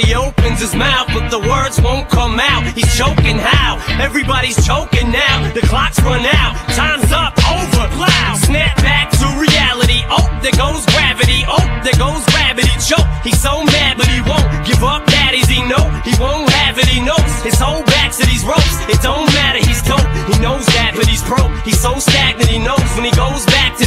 he opens his mouth, but the words won't come out. He's choking how? Everybody's choking now. The clock's run out, time's up, over, loud. Snap back to reality. Oh, there goes gravity. Oh, there goes gravity. Choke. He's so mad, but he won't give up. Daddies, he know he won't have it. He knows his whole back to these ropes. It don't matter. He's dope. He knows that, but he's pro. He's so stagnant. He knows when he goes back to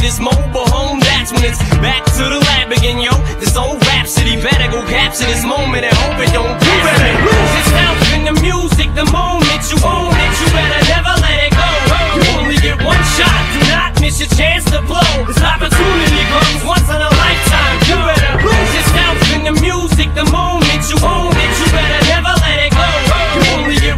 this mobile home. That's when it's back to the lab again, yo. This old rhapsody. Better go capture this moment and hope it don't do better. Lose it's out in the music, the moment you own it, you better never let it go. You only get one shot, do not miss your chance to blow. This opportunity comes once in a lifetime. You better lose yourself in the music, the moment you own it, you better never let it go. You only get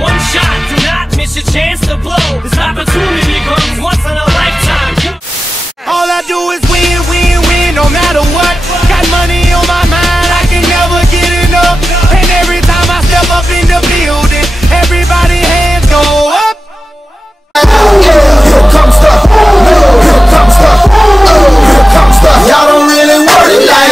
one shot, do not miss your chance to blow. This opportunity comes once in a lifetime. All I do is win, win.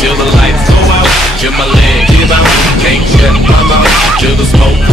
Till the lights go out, till my leg give out, can't shut my mouth, till the smoke